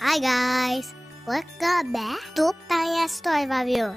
Hi guys, welcome back to Tanja's Toy Review.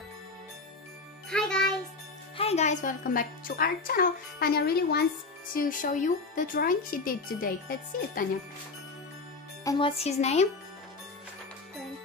Hi guys. Hi guys, welcome back to our channel. Tanja really wants to show you the drawing she did today. Let's see it, Tanja. And what's his name? 21.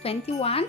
21.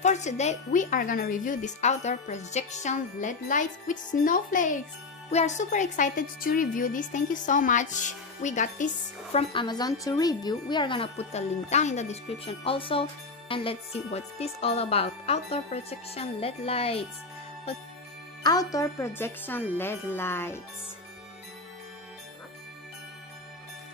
For today, we are gonna review this outdoor projection LED lights with snowflakes. We are super excited to review this. Thank you so much. We got this from Amazon to review. We are gonna put the link down in the description also. And let's see what's this all about. Outdoor projection LED lights. Outdoor projection LED lights.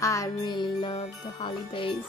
I really love the holidays.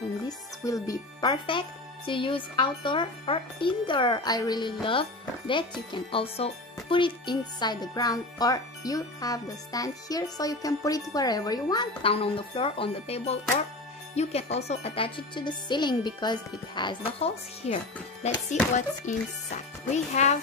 And this will be perfect to use outdoor or indoor. I really love that you can also put it inside the ground or you have the stand here so you can put it wherever you want, down on the floor, on the table or you can also attach it to the ceiling because it has the holes here. Let's see what's inside. We have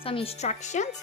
some instructions.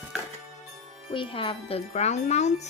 We have the ground mount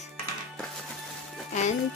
and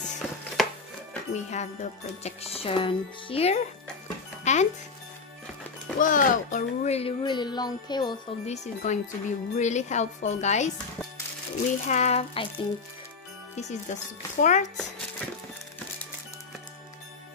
we have the projection here and whoa a really really long cable so this is going to be really helpful guys. We have i think this is the support.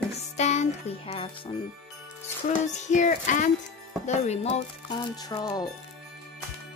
The stand we have some screws here and the remote control.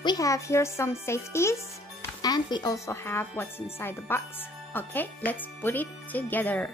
We have here some safeties and we also have what's inside the box. Okay let's put it together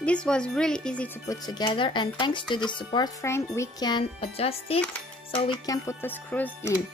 This was really easy to put together and thanks to the support frame we can adjust it so we can put the screws in.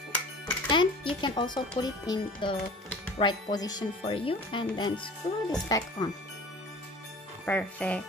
And you can also put it in the right position for you and then screw this back on. Perfect.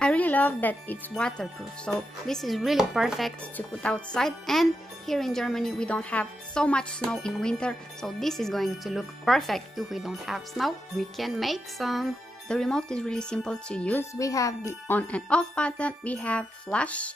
I really love that it's waterproof so this is really perfect to put outside and here in Germany we don't have so much snow in winter so this is going to look perfect if we don't have snow we can make some the remote is really simple to use. We have the on and off button, we have flash,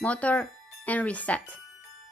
motor and reset.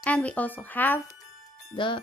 And we also have the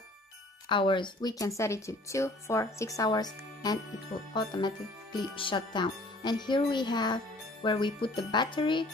hours. We can set it to 2, 4, 6 hours and it will automatically shut down. And here we have where we put the battery.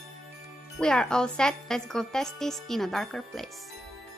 We are all set. Let's go test this in a darker place.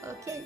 Okay.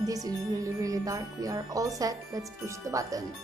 This is really really dark. We are all set. Let's push the button.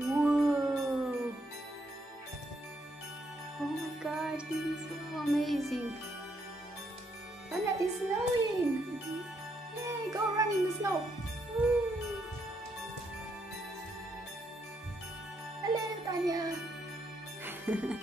Whoa! Oh my god, this is so amazing! Tanja is snowing! Yay, go run in the snow! Hello, Tanja!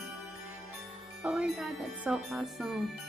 oh my god, that's so awesome!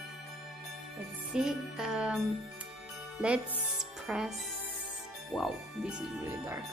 Let's see. Um, let's press. Wow, this is really dark.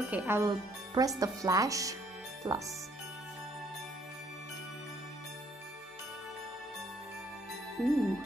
Okay, I will press the flash plus. Ooh.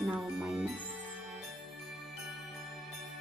now minus.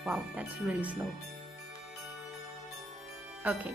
Wow, that's really slow. Okay,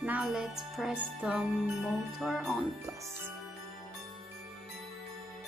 now let's press the motor on plus.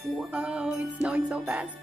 Wow, it's snowing so fast.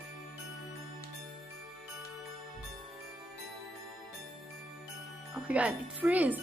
Oh my god, it freeze!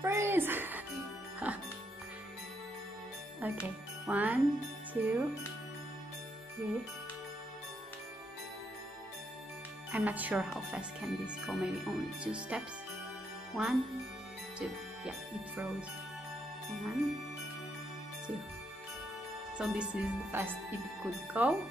Freeze! okay, one, two, three. I'm not sure how fast can this go, maybe only two steps. One, two. Yeah, it froze. One, two. So this is the fast it could go.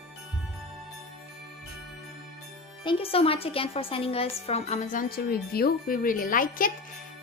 Thank you so much again for sending us from Amazon to review. We really like it.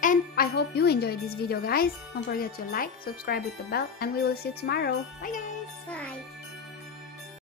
And I hope you enjoyed this video, guys. Don't forget to like, subscribe with the bell, and we will see you tomorrow. Bye, guys. Bye.